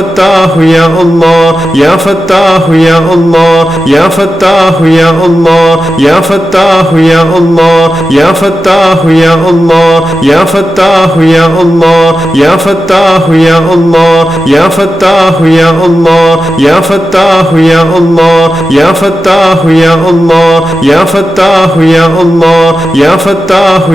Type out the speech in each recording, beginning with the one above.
ഫത്താഹു യാ അല്ലാഹ് യാ ഫത്താഹു യാ അല്ലാഹ് യാ ഫത്താഹു യാ അല്ലാഹ് യാ ഫത്താഹു യാ അല്ലാഹ് യാ ഫത്താഹു യാ അല്ലാഹ് യാ ഫത്താഹു യാ അല്ലാഹ് യാ ഫത്താഹു യാ അല്ലാഹ് യാ ഫത്താഹു യാ അല്ലാഹ് യാ ഫത്താഹു യാ അല്ലാഹ് യാ ഫത്താഹു യാ അല്ലാഹ് യാ ഫത്താഹു യാ അല്ലാഹ് യാ ഫത്താഹു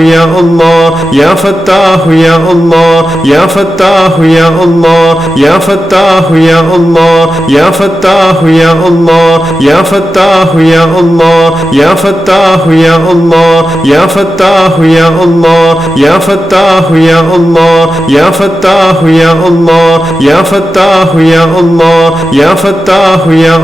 യാ അല്ലാഹ് യാ ഫത്താഹു യാ അല്ലാഹ് യാ ഫത്താഹു യാ അല്ലാഹ് യാ ഫത്താഹു ഫത്താഹു യാ അല്ലാഹ് യാ ഫത്താഹു യാ അല്ലാഹ് യാ ഫത്താഹു യാ അല്ലാഹ് യാ ഫത്താഹു യാ അല്ലാഹ് യാ ഫത്താഹു യാ അല്ലാഹ് യാ ഫത്താഹു യാ അല്ലാഹ് യാ ഫത്താഹു യാ അല്ലാഹ് യാ ഫത്താഹു യാ അല്ലാഹ് യാ ഫത്താഹു യാ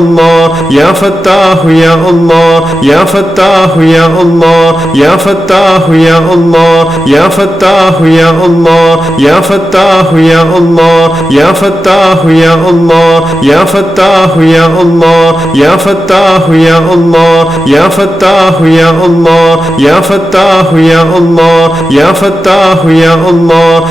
അല്ലാഹ് യാ ഫത്താഹു യാ അല്ലാഹ് യാ ഫത്താഹു യാ അല്ലാഹ് യാ ഫത്താഹു യാ അല്ലാഹ് യാ ഫത്താഹു യാ അല്ലാഹ് യാ ഫത്താഹു യാ അല്ലാഹ് യാ ഫത്താഹു فتاح يا الله يا فتاح يا الله يا فتاح يا الله يا فتاح يا الله يا فتاح يا الله يا فتاح يا الله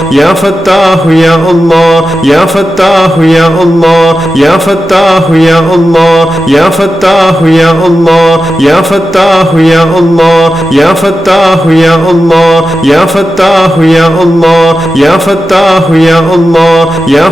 يا فتاح يا الله يا فتاح يا الله يا فتاح يا الله يا فتاح يا الله يا فتاح يا الله يا فتاح يا الله يا فتاح يا الله يا فتاح يا الله يا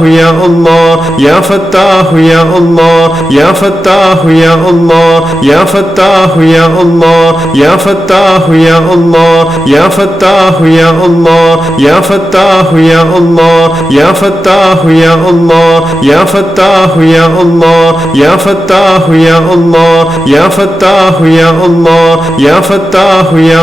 ഫത്താഹു യാ അല്ലാഹ് യാ ഫത്താഹു യാ അല്ലാഹ് യാ ഫത്താഹു യാ അല്ലാഹ് യാ ഫത്താഹു യാ അല്ലാഹ് യാ ഫത്താഹു യാ അല്ലാഹ് യാ ഫത്താഹു യാ അല്ലാഹ് യാ ഫത്താഹു യാ അല്ലാഹ് യാ ഫത്താഹു യാ അല്ലാഹ് യാ ഫത്താഹു യാ അല്ലാഹ് യാ ഫത്താഹു യാ അല്ലാഹ് യാ ഫത്താഹു യാ അല്ലാഹ് യാ ഫത്താഹു യാ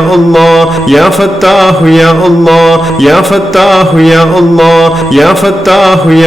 അല്ലാഹ് യാ ഫത്താഹു യാ അല്ലാഹ് യാ ഫത്താഹു യാ അല്ലാഹ് യാ ഫത്താഹു യാ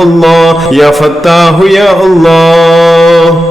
الله يا فتاح يا الله